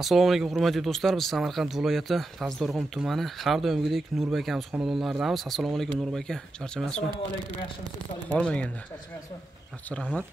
assalomu alaykum hurmatli do'stlar. Biz samarqand viloyati fazldorg'om tumani. Har doimgidek nurbek akamiz xonadonlaridamiz. Assalomu alaykum nurbek aka. Charchamayapsizmi? Assalomu alaykum yaxshimisiz endi. charchamayapsizmi? Rahmat.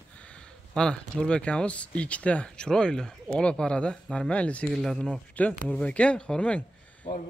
Mana nurbek akamiz ikkita chiroyli ola parada нормальный sigirlardan olibdi nurbek aka hormang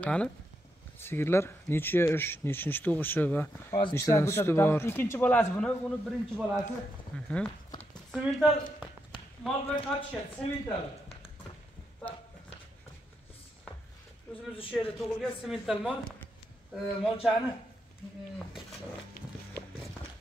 qani? Sigirlar necha ish nechinchi tug'ishi va nechtadan suti bor? ikkinchi bolasi buni uni birinchi bolasi. Mhm. semental mol bilan tortishadi. Semental o'zimizni shu yerda tug'ilgan semental mol E, molchani.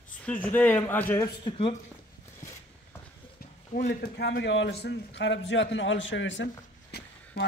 Suti judayam ajoyib suti ko'p. O'n litr kamiga olishsin qarab ziyodini olishaversin.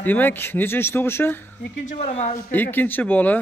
Demak nechinchi tug'ishi? Ikkinchi bola mana ikkinchi bola.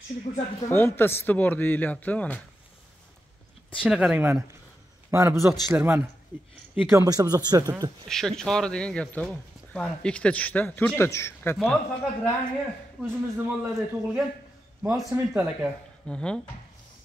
Tishini ko'rsatib o'nta suti bor deyilyapti mana. Tishini qarang mana. Mana buzoq tishlar mana. Ikki yon boshda buzoq tishlar turibdi. Eshak chori degan gapda bu mana. Ikkita tushda to'rtta tush katta. Mol faqat rangi o'zimizni mollarda tug'ilgan mol semental aka. Mhm.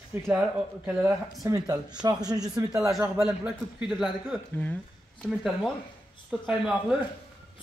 kipriklari ha- semental shoxi shuning uchun sementallar shoxi baland bular ko'p kuydiriladiku. Mhm. semental mol suti qaymoqli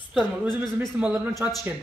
sutdor mol. O'zimizni misli mollar bilan chotishgan.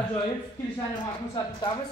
Ajoyib kelishlarini ham ko'rsatib o'tamiz.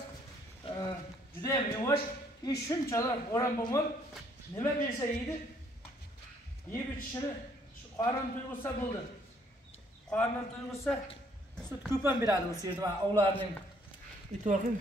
Judayam yuvosh и shunchalar o'ramba mol nima bersa yeydi yeb ichishini qorin to'yg'izsa bo'ldi qorin to'yg'izsa sut ko'p ham beradi bu yerda mana ovlarning e'tiborqil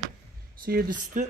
shu yerda suti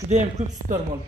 judayam ko'p sutdor mol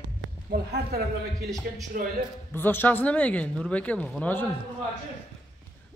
mol har taraflama kelishgan chiroyli buzoq chaqsi nima ekan nurbek aka bu xunojimi urg'ochi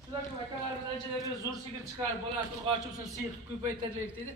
shular akalarimiz anchadan zo'r sigir chiqarib bolasi urg'ochi bo'lsin sigir ko'paytiraylik deydi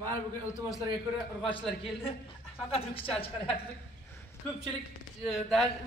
mana bugun iltimoslarga ko'ra urg'ochilar keldi faqat rukichani chiqaryapti ko'pchilik e,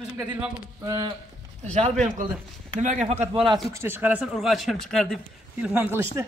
o'zimga telefon qilib ham qildi. Nimaga faqat bolasi ho'kizcha chiqarasan urg'ochi ham chiqar deb telefon qilishdi.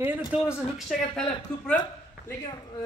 Endi to'g'risi ho'kizchaga talab ko'proq lekin e,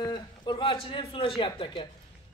urg'ochini ham so'rashyapti aka.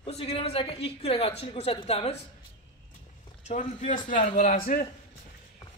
Bu sigirimiz aka ikki kurak otishini ko'rsatib o'tamiz. Chorli piyoslarni bolasi.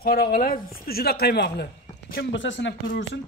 Qora ola suti juda qaymoqli. Kim bo'lsa sinab ko'raversin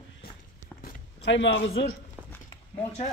qaymog'i zo'r. Molcha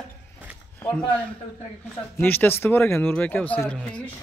orqalarini bitta o'ttiraka ko'rsatib nechta suti bor ekan nurbek aka bu sigirimiz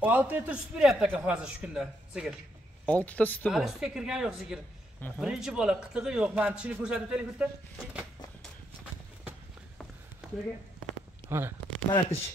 kengish. olti litr sut beryapti aka hozir shu kunda sigir. Oltita suti hali bor. sutga kirgani yo'q sigir. Birinchi bola qitig'i yo'q. Mana tishini ko'rsatib o'taylik bitta. Aka, mana. Mana tish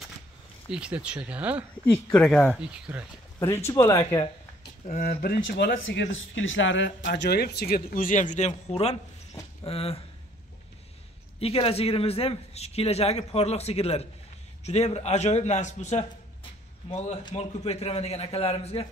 ikkita tush ekan ha? Ikki kurak ha. Ikki kurak. Birinchi bola aka. Birinchi bola sigirni sut kelishlari ajoyib. Sigir o'zi ham juda yam xuron E, ikkala sigirimizni ham kelajagi porloq sigirlar. Juda yam bir ajoyib nasib bo'lsa mol mol ko'paytiraman degan akalarimizga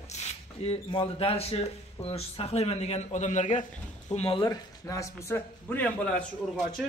e, molni darishi e, saqlayman degan odamlarga bu mollar nasib bo'lsa buni ham bolasi shu urg'ochi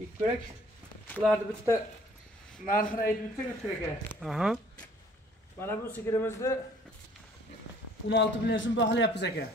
ikki kurak bularni bitta narxini aytib o'tsak uch aka aha Mana bu sigirimizni 16 million so'm baholayapmiz aka.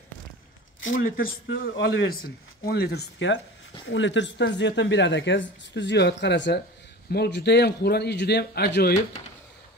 10 litr sutni olaversin. 10 litr sutga 10 litr sutdan ziyod ham beradi aka. Suti ziyod qarasa, mol juda ham xuron, i juda ham ajoyib.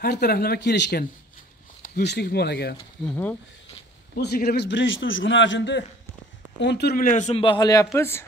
Har taraflama kelishgan. Go'shtlik mol aka. Mhm. Bu sigirimiz birinchi tush g'unojinni 14 million so'm baholayapmiz.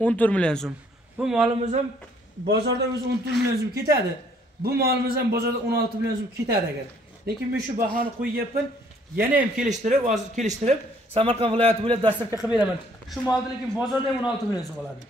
14 million so'm. Bu molimiz ham bozorda o'zi 14 million so'm ketadi. Bu molimiz ham bozorda 16 million so'm ketadi agar. Lekin men shu bahoni qo'yyapman. Yana ham kelishtirib, hozir kelishtirib Samarqand viloyati bo'ylab dastavka qilib beraman. Shu molni lekin bozorda ham 16 million so'm oladi.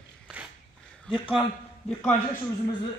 Dehqon, dehqonchilik shu o'zimizni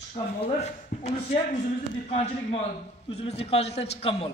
chiqqan mollar, unisi ham o'zimizni dehqonchilik mol, o'zimiz dehqonchilikdan chiqqan mol.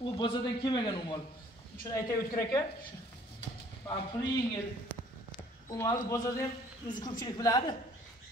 u bozordan kelmagan u mol. Shuni aytay o'tkir aka. Mana puli yengil u molni bozorda ham o'zi ko'pchilik biladi.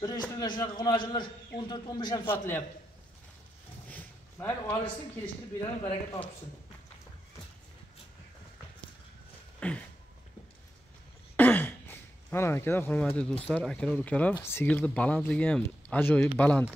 Birinchi turgan shunaqa g'unojinlar o'n to'rt o'n besh ham sotilyapti. Mayli olishsin kelishtirib beraman baraka topsin mana akalar hurmatli do'stlar akalar ukalar sigirni balandligi ham ajoyib baland.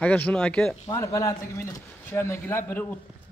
Agar shuni aka mana balandligi meni keladi biri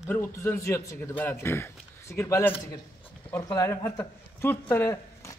bir o'ttizdan ziyod sigirni balandligi. Sigir baland sigir. Orqalari ham hatto to'rttala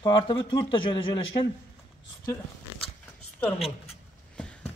tortibi to'rtta joyda joylashgan suti sutdor mol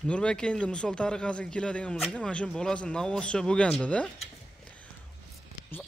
nurbek aka endi misol tariqasiga keladigan bo'lsak mana shu bolasi novvozcha bo'lgandida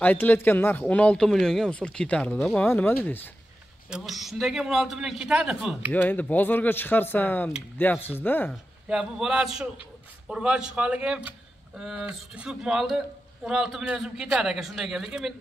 aytilayotgan narx 16 millionga misol ketardida. Bu nima dedingiz E bu shundan keyin 16 million ketadi bu. yo endi bozorga chiqarsam deyapsizda. Ya bu bolasi shu urg'och holiga ham e, suti ko'p molni 16 million so'm ketadi aka shunday gap lekin men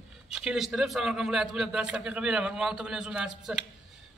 kelishtirib samarqand viloyati bo'ylab dastlabki qilib beraman. 16 million so'm nasib bo'lsa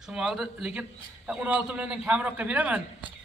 shu molni lekin 16 milliondan kamroqqa beraman.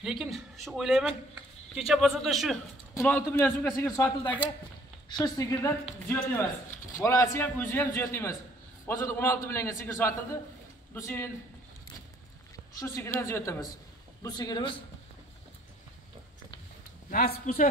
Lekin shu o'ylayman kecha bozorda shu 16 million so'mga sigir sotildi aka. Shu sigirdan ziyod emas. Bolasi ham o'zi ham ziyod emas. Bozorda 16 millionga sigir sotildi bu sigir shu sigirdan ziyotamiz bu sigirimiz nasib bo'lsa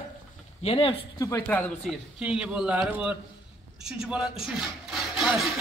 yana ham sutni ko'paytiradi bu sigir. Keyingi bolalari bor. Uchinchi bola shu mana sut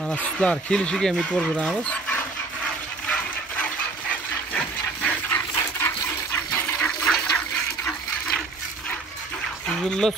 mana sutlar kelishiga ham e'tibor beramiz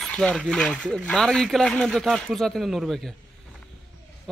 sutlar kelyapti. Narigi ikkalasini bitta tartib ko'rsating nurbek aka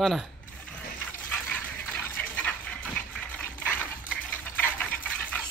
mana.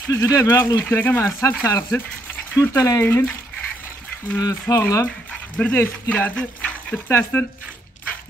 Suti juda ham yoqli o'tkir ekan mana sap sariq sut to'rtalayinin e, sog'lom. Birday sut keladi. Bittasidan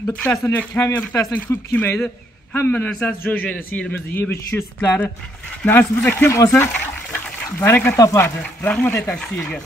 bittasidan yo kam yo bittasidan ko'p kelmaydi. Hamma narsasi joy joyida sigirimizni yeb ichishi sutlari. Nasib bo'lsa kim olsa baraka topadi. Rahmat aytamiz shu yerga.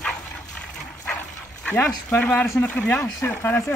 Yaxshi parvarishini qilib yaxshi qarasa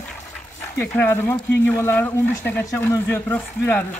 sutga kiradi. Mol keyingi bolalarda o'n beshtagacha undan ziyodroq sut beradi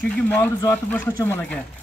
chunki molni zoti boshqacha mol ekan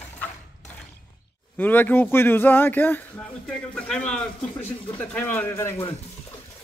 nurbek aka o'qib qo'ydi o'zi ha aka Mana o'tgan bitta qaymoq ko'pirishini bitta qaymog'iga qarang buni.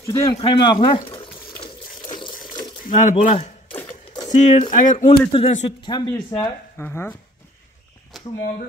Juda ham qaymoqli. Mana bola. Sir agar 10 litrdan sut kam bersa, aha shu molni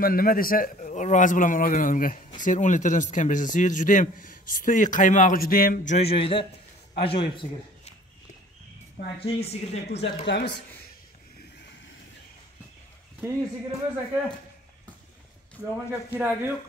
man nima desa rozi bo'laman olgan odamga. Sir 10 litrdan sut kam bersa, sir juda ham suti qaymog'i juda ham joy-joyida ajoyib sigir. Mana keyingi sigirni ham ko'rsatib o'tamiz. Keyingi sigirimiz aka yolg'on gap keragi yo'q.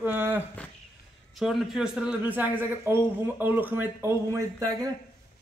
Chorni piyostrilib bilsangiz agar ov ovli qilmaydi, ov bo'lmaydidagi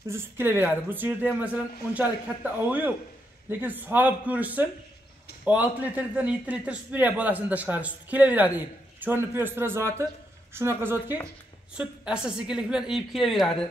o'zi sut kelaveradi. Bu yerda ham masalan unchalik katta ovi yo'q, lekin sog'ib ko'rishsin 6 litrdan 7 litr sut beryapti bolasidan tashqari sut kelaveradi. Chorni piyostra zoti shunaqa zotki sut asta-sekinlik bilan ip kelaveradi.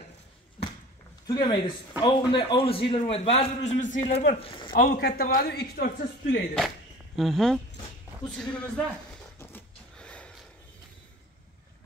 Tugamaydi. Ov unday ovli sigirlar bo'lmaydi. Ba'zi bir o'zimiz sigirlar bor. Ovi katta bo'ladi, ikki tortsa sut tugaydi. mhm Bu sigirimizda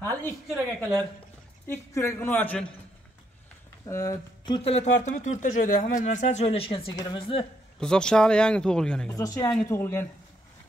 hali ikki kurak akalar. Ikki kurak uni uchun. To'rttala tortimi to'rtta joyda hamma narsa joylashgan sigirimizni. buzoqcha hali yangi tug'ilgan ekan Buzoqcha yangi tug'ilgan.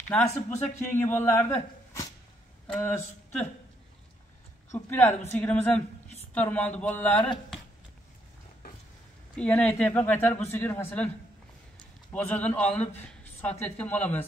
Nasib bo'lsa keyingi bolalarda e, sutni ko'p beradi. Bu sigirimiz ham sut tormoldi bolalari. Yana aytyapman, qaytarib bu sigir masalan bozordan olinib sotilayotgan mol emas.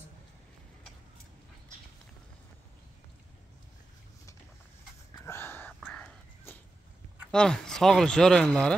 Mana sog'lish jarayonlari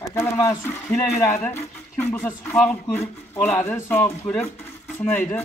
Akalar mana shu kelaveradi. Kim bo'lsa sog'ib ko'rib oladi, sog'ib ko'rib sinaydi.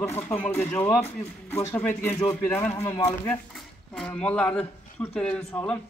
Bir hafta molga javob, boshqa paytiga ham javob beraman hamma molimga. E, Mollarni to'rttalarini sog'lom.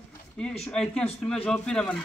E, shu aytgan sutimga javob beraman.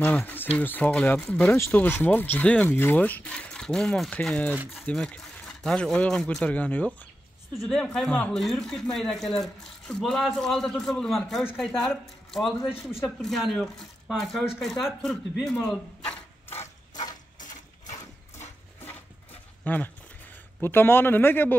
mana sigir sog'layapti birinchi tug'ish mol juda ham yuvosh umuman demak даже oyoq ham ko'targani yo'q Suti juda ham qaymoqli, yurib ketmaydi akalar. Shu bolasi oldida tursa bo'ldi, mana kavush qaytarib, oldida hech kim ishlab turgani yo'q. Mana kavush qaytarib turibdi, bemalol. mana bu tomoni nimaga bu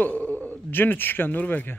jini tushgan nurbek aka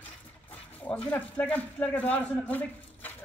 ozgina pitlagan pitlarga dorisini qildik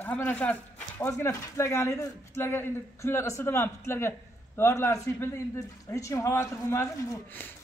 hamma narsasi ozgina pitlagan edi pitlarga endi kunlar isidi mana pitlarga dorilar sepildi endi hech kim xavotir bo'lmadi bu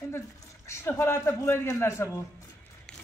endi qishki holatda bo'ladigan narsa bu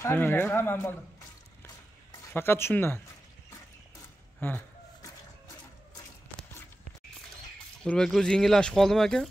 Nimaga? narsa hamma bo'ldi faqat shundan ha. Nurbek aka o'zi yengillashib qoldimi aka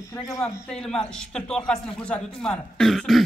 Utraga man bitta yili man ishib turibdi orqasini ko'rsatib o'ting mani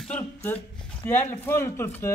turibdi deyarli polni turibdi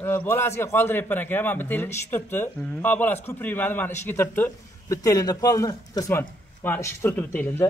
E, bolasiga qoldiryapman aka man bitta yili ishib turibdi ha bolasi ko'pirmadi mani ishga turibdi bitta yilida polni tasman mani ishga turibdi bitta yilida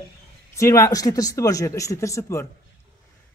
sen mani uch litr suti bor shu yerda uch litr sut bor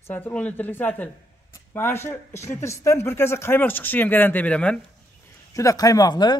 satil o'n litrlik satil mana shu uch bir kasa qaymoq chiqishiga ham garantiya beraman. Juda qaymoqli.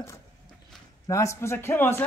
Nasib bo'lsa kim olsa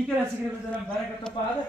ikkala sigirimizdan ham baraka topadi.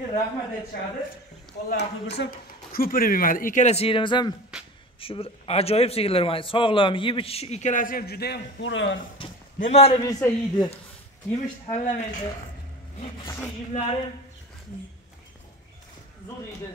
И rahmat aytishadi. Alloh afv ko'rsin ko'pirib yemadi. Ikkala sigirimiz ham shu bir ajoyib sigirlar sog'lom yeb ichish ikkalasi ham juda ham xo'ron nimani bersa yeydi. Yemish tanlamaydi. Yeb ichishi yemlari ham zo'r yeydi.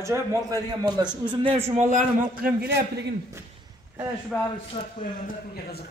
Ajoyib mol qiladigan mollar. Shu o'zimda ham shu mollarni mol qilgim kelyapti lekin ana shu baribir sotib qo'yamanda pulga qiziq.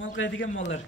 Mol qiladigan mollar.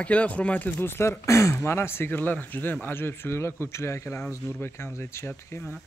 Akalar hurmatli do'stlar mana sigirlar juda ham ajoyib sigirlar. Ko'pchilik akalarimiz nurbek akamiz aytishyaptiki mana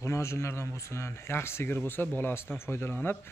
g'unojinlardan bo'lsin yaxshi sigir bo'lsa bolasidan foydalanib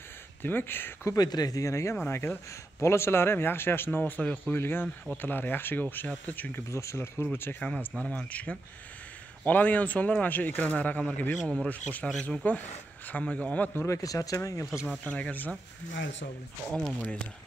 demak ko'paytirak degan ekan mana akalar. Bolachalari ham yaxshi yaxshi novvoslarga qo'yilgan otalari yaxshiga o'xshayapti chunki buzoqchalar to'rt burchak hammasi normal tushgan oladigan insonlar mana shu ekrandagi raqamlarga bemalol murojaat qilishlaringiz mumkin hammaga omad. Nurbek aka charchamang yil xizmatdan aka siz ham. Mayli sog' bo'ling. Omon bo'linglar